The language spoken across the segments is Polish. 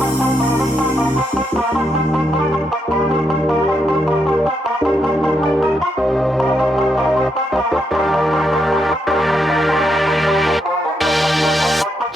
Thank you.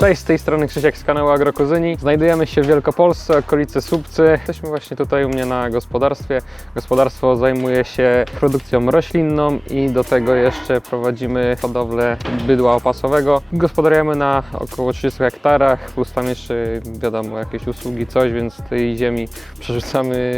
Cześć, z tej strony Krzysiek z kanału Agrokuzyni. Znajdujemy się w Wielkopolsce, okolicy Słupcy. Jesteśmy właśnie tutaj u mnie na gospodarstwie. Gospodarstwo zajmuje się produkcją roślinną i do tego jeszcze prowadzimy hodowlę bydła opasowego. Gospodarujemy na około 30 hektarach, plus tam jeszcze wiadomo jakieś usługi, coś, więc tej ziemi przerzucamy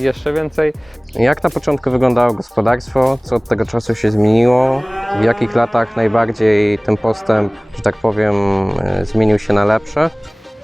jeszcze więcej. Jak na początku wyglądało gospodarstwo? Co od tego czasu się zmieniło? W jakich latach najbardziej ten postęp, że tak powiem, e, zmienił się na lepsze?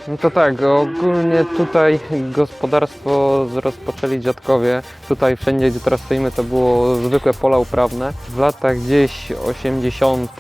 No to tak, ogólnie tutaj gospodarstwo rozpoczęli dziadkowie. Tutaj wszędzie, gdzie teraz stoimy, to było zwykłe pola uprawne. W latach gdzieś 80.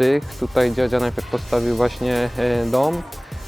tutaj dziadzia najpierw postawił właśnie e, dom,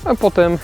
a potem e,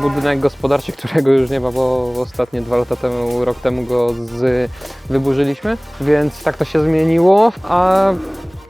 budynek gospodarczy, którego już nie ma, bo ostatnie dwa lata temu, rok temu go z, wyburzyliśmy, więc tak to się zmieniło, a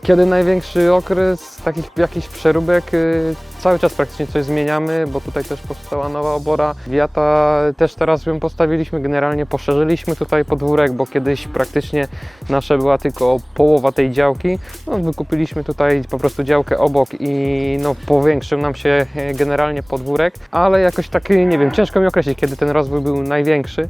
kiedy największy okres takich jakichś przeróbek, y, cały czas praktycznie coś zmieniamy, bo tutaj też powstała nowa obora. Wiata też teraz ją postawiliśmy, generalnie poszerzyliśmy tutaj podwórek, bo kiedyś praktycznie nasza była tylko połowa tej działki. No, wykupiliśmy tutaj po prostu działkę obok i no, powiększył nam się e, generalnie podwórek, ale jakoś tak, nie wiem, ciężko mi określić, kiedy ten rozwój był największy,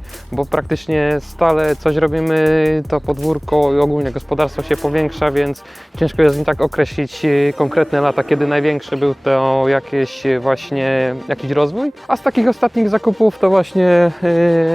bo praktycznie stale coś robimy, to podwórko i ogólnie gospodarstwo się powiększa, więc ciężko jest mi tak określić e, konkretne lata, kiedy największy był to jakieś e, właśnie jakiś rozwój. A z takich ostatnich zakupów to właśnie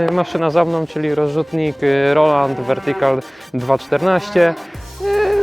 e, maszyna za mną, czyli rozrzutnik e, Roland Vertical 214. E,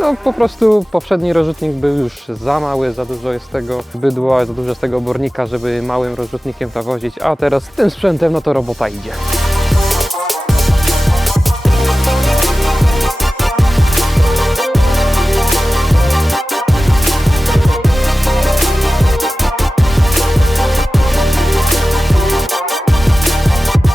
No po prostu poprzedni rozrzutnik był już za mały, za dużo jest tego bydła, za dużo jest tego obornika, żeby małym rozrzutnikiem zawozić, a teraz tym sprzętem no to robota idzie.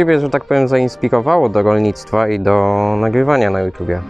Ciebie, że tak powiem, zainspirowało do rolnictwa i do nagrywania na YouTubie?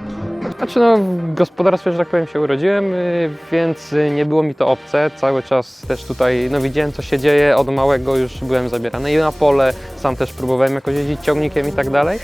Znaczy no, w gospodarstwie, że tak powiem, się urodziłem, y, więc y, nie było mi to obce. Cały czas też tutaj, no widziałem co się dzieje, od małego już byłem zabierany i na pole, sam też próbowałem jakoś jeździć ciągnikiem i tak dalej.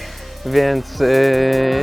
Więc yy,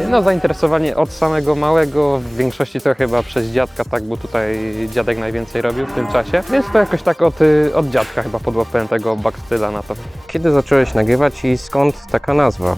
no, zainteresowanie od samego małego, w większości to chyba przez dziadka, tak, bo tutaj dziadek najwięcej robił w tym czasie. Więc to jakoś tak od, y, od dziadka chyba podłapałem tego bakstyla na to. Kiedy zacząłeś nagrywać i skąd taka nazwa?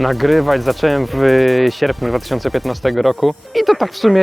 nagrywać zacząłem w sierpniu 2015 roku i to tak w sumie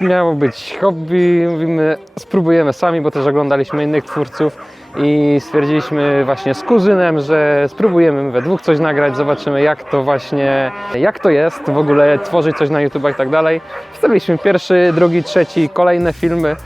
miało być hobby. Mówimy, spróbujemy sami, bo też oglądaliśmy innych twórców i stwierdziliśmy właśnie z kuzynem, że spróbujemy we dwóch coś nagrać, zobaczymy jak to właśnie, jak to jest w ogóle tworzyć coś na YouTube i tak dalej. Wstawiliśmy pierwszy, drugi, trzeci, kolejne filmy.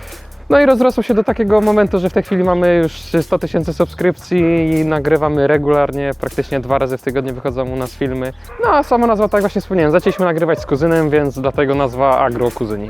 No i rozrosło się do takiego momentu, że w tej chwili mamy już 100 tysięcy subskrypcji i nagrywamy regularnie, praktycznie dwa razy w tygodniu wychodzą u nas filmy. No a sama nazwa, tak właśnie wspomniałem, zaczęliśmy nagrywać z kuzynem, więc dlatego nazwa Agro Kuzyni.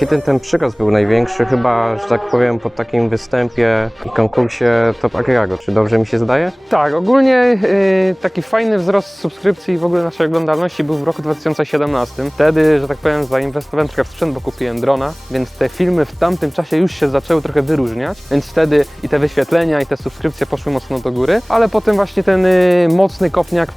Kiedy ten przyrost był największy? Chyba, że tak powiem, po takim występie i konkursie Top Agrago. Czy dobrze mi się zdaje? Tak, ogólnie y, taki fajny wzrost subskrypcji i w ogóle naszej oglądalności był w roku 2017. Wtedy, że tak powiem, zainwestowałem trochę w sprzęt, bo kupiłem drona, więc te filmy w tamtym czasie już się zaczęły trochę wyróżniać, więc wtedy i te wyświetlenia, i te subskrypcje poszły mocno do góry, ale potem właśnie ten y, mocny kopniak w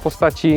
postaci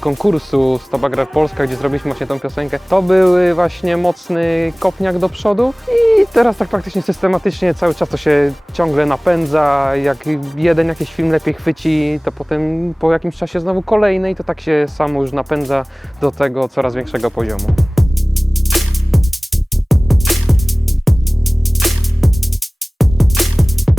konkursu Stop Agrar Polska, gdzie zrobiliśmy właśnie tą piosenkę, to był właśnie mocny kopniak do przodu i teraz tak praktycznie systematycznie cały czas to się ciągle napędza, jak jeden jakiś film lepiej chwyci, to potem po jakimś czasie znowu kolejny i to tak się samo już napędza do tego coraz większego poziomu.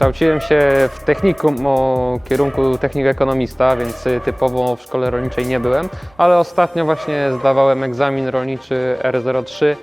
Kształciłem się w technikum o kierunku technik ekonomista, więc typowo w szkole rolniczej nie byłem, ale ostatnio właśnie zdawałem egzamin rolniczy R03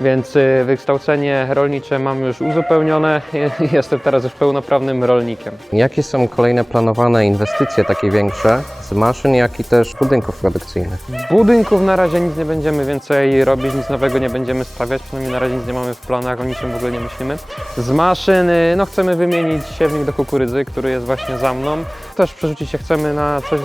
więc y, wykształcenie rolnicze mam już uzupełnione. Jestem teraz już pełnoprawnym rolnikiem. Jakie są kolejne planowane inwestycje takie większe z maszyn, jak i też budynków produkcyjnych? Budynków na razie nic nie będziemy więcej robić, nic nowego nie będziemy stawiać, przynajmniej na razie nic nie mamy w planach, o niczym w ogóle nie myślimy. Z maszyny, no chcemy wymienić siewnik do kukurydzy, który jest właśnie za mną. Też przerzucić się chcemy na coś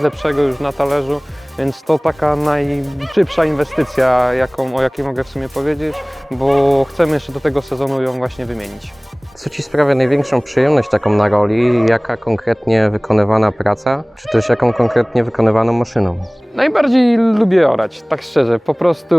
lepszego już na talerzu, więc to taka najszybsza inwestycja, jaką, o jakiej mogę w sumie powiedzieć, bo chcemy jeszcze do tego sezonu ją właśnie wymienić. Co Ci sprawia największą przyjemność taką na roli? Jaka konkretnie wykonywana praca, czy też jaką konkretnie wykonywaną maszyną? Najbardziej lubię orać, tak szczerze, po prostu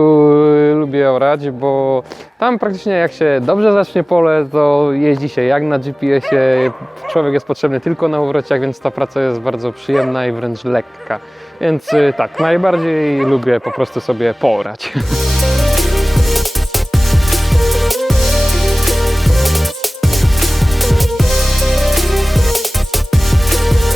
y, lubię orać, bo tam praktycznie jak się dobrze zacznie pole, to jeździ się jak na GPS-ie, człowiek jest potrzebny tylko na urociach, więc ta praca jest bardzo przyjemna i wręcz lekka. Więc y, tak, najbardziej lubię po prostu sobie poorać.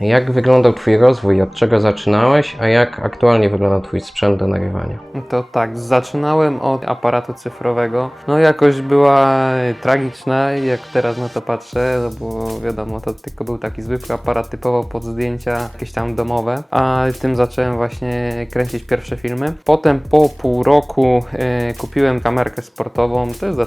Jak wyglądał Twój rozwój? Od czego zaczynałeś, a jak aktualnie wygląda Twój sprzęt do nagrywania? To tak, zaczynałem od aparatu cyfrowego. No jakoś była tragiczna, jak teraz na to patrzę, no bo wiadomo, to tylko był taki zwykły aparat typowo pod zdjęcia, jakieś tam domowe, a tym zacząłem właśnie kręcić pierwsze filmy. Potem po pół roku e, kupiłem kamerkę sportową, to jest za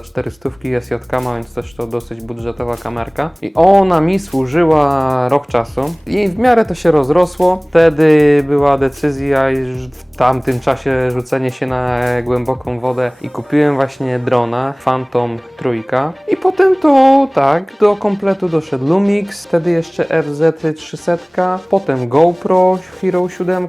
400 SJK, więc też to dosyć budżetowa kamerka. I ona mi służyła rok czasu i w miarę to się rozrosło. Wtedy była decyzja, w tamtym czasie rzucenie się na głęboką wodę i kupiłem właśnie drona Phantom trójka. I potem to tak, do kompletu doszedł Lumix, wtedy jeszcze FZ 300, potem GoPro Hero 7,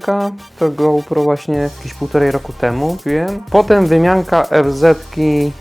to GoPro właśnie jakieś półtorej roku temu kupiłem. Potem wymianka FZ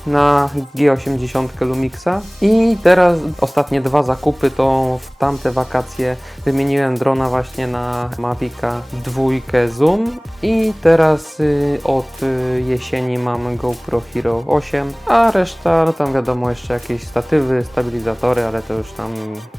na G80 Lumixa i teraz ostatnie dwa zakupy to w tamte wakacje wymieniłem drona właśnie na Mavica 2 Zoom i teraz y, od y, jesieni mam GoPro Hero 8, a reszta, no tam wiadomo jeszcze jakieś statywy, stabilizatory, ale to już tam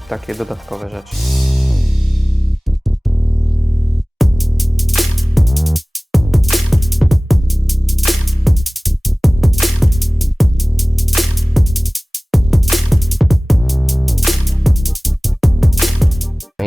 takie dodatkowe rzeczy.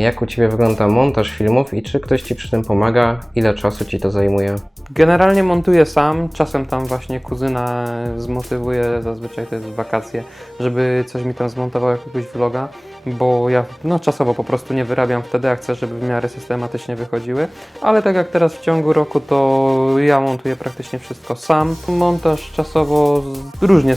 Jak u Ciebie wygląda montaż filmów i czy ktoś Ci przy tym pomaga? Ile czasu Ci to zajmuje? Generalnie montuję sam, czasem tam właśnie kuzyna zmotywuje, zazwyczaj to jest wakacje, żeby coś mi tam zmontował jakiegoś vloga, bo ja no, czasowo po prostu nie wyrabiam wtedy, a chcę, żeby w miarę systematycznie wychodziły, ale tak jak teraz w ciągu roku, to ja montuję praktycznie wszystko sam. Montaż czasowo różnie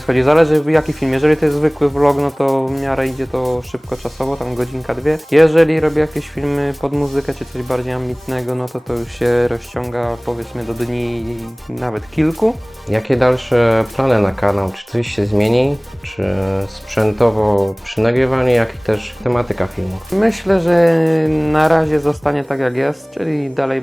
schodzi, zależy jaki film. Jeżeli to jest zwykły vlog, no to w miarę idzie to szybko czasowo, tam godzinka, dwie. Jeżeli robię jakieś filmy pod muzykę, czy coś bardziej ambitnego, no to to już się rozciąga powiedzmy do dni nawet kilku. Jakie dalsze plany na kanał? Czy coś się zmieni? Czy sprzętowo przy nagrywaniu, jak i też tematyka filmu? Myślę, że na razie zostanie tak jak jest, czyli dalej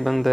będę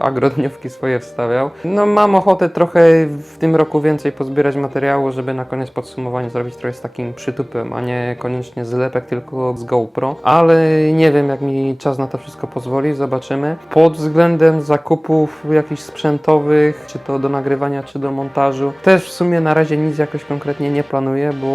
agrodniówki swoje wstawiał. No mam ochotę trochę w tym roku więcej pozbierać materiału, żeby na koniec podsumowanie zrobić trochę z takim przytupem, a nie koniecznie zlepek, tylko z GoPro. Ale nie wiem jak mi czas na to wszystko pozwoli, zobaczymy. Pod względem zakupów jakichś sprzętowych, czy to do nagrywania, czy do montażu, też w sumie na razie nic jakoś konkretnie nie planuję, bo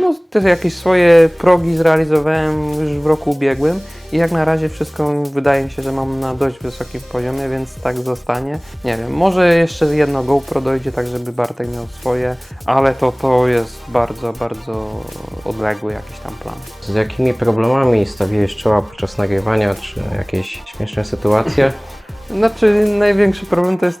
no, te jakieś swoje progi zrealizowałem już w roku ubiegłym i jak na razie wszystko wydaje mi się, że mam na dość wysokim poziomie, więc tak zostanie. Nie wiem, może jeszcze jedno GoPro dojdzie tak, żeby Bartek miał swoje, ale to, to jest bardzo, bardzo odległy jakiś tam plan. Z jakimi problemami stawiłeś czoła podczas nagrywania, czy jakieś śmieszne sytuacje? Znaczy, największy problem to jest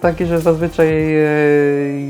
taki, że zazwyczaj e,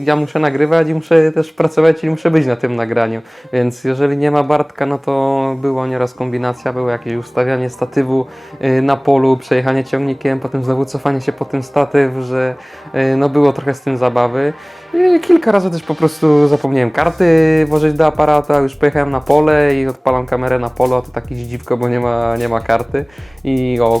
ja muszę nagrywać i muszę też pracować i muszę być na tym nagraniu. Więc jeżeli nie ma Bartka, no to było nieraz kombinacja, było jakieś ustawianie statywu e, na polu, przejechanie ciągnikiem, potem znowu cofanie się po ten statyw, że e, no było trochę z tym zabawy. I kilka razy też po prostu zapomniałem karty włożyć do aparata, już pojechałem na pole i odpalam kamerę na polu, a to takie dziwko, bo nie ma, nie ma karty i o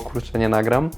kurczę, nie nagram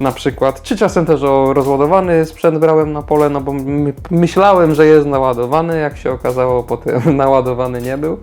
na przykład. Czy czasem też o rozładowany sprzęt brałem na pole, no bo my, myślałem, że jest naładowany, jak się okazało, potem naładowany nie był.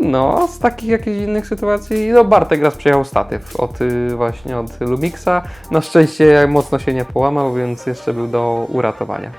No, z takich jakichś innych sytuacji, no Bartek raz przejechał statyw od y, właśnie od Lumixa. Na szczęście mocno się nie połamał, więc jeszcze był do uratowania.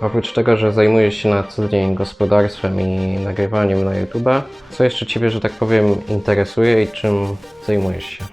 Oprócz tego, że zajmujesz się na co dzień gospodarstwem i nagrywaniem na YouTube, co jeszcze Ciebie, że tak powiem, interesuje i czym zajmujesz się?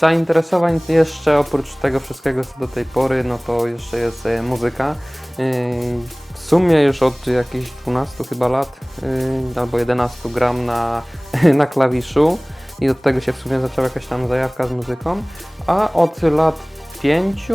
Zainteresowań jeszcze oprócz tego wszystkiego co do tej pory, no to jeszcze jest e, muzyka. Yy, W sumie już od jakichś 12 chyba lat yy, albo 11 gram na, na klawiszu i od tego się w sumie zaczęła jakaś tam zajawka z muzyką, a od lat 5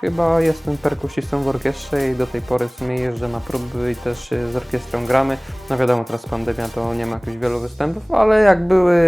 chyba jestem perkusistą w orkiestrze i do tej pory w sumie jeżdżę na próby i też y, z orkiestrą gramy. No wiadomo, teraz pandemia to nie ma jakichś wielu występów, ale jak były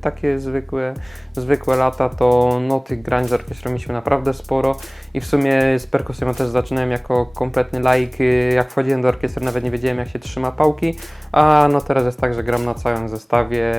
takie zwykłe, zwykłe lata, to no tych grań z orkiestrą mieliśmy naprawdę sporo i w sumie z perkusją też zaczynałem jako kompletny laik. y, Jak wchodziłem do orkiestry nawet nie wiedziałem jak się trzyma pałki, a no teraz jest tak, że gram na całym zestawie,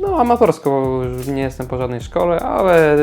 no amatorsko, nie jestem po żadnej szkole, ale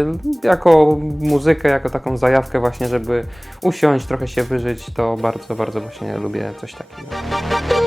jako muzykę, jako taką zajawkę właśnie, żeby usiąść, trochę się wyżyć, to bardzo, bardzo właśnie lubię coś takiego.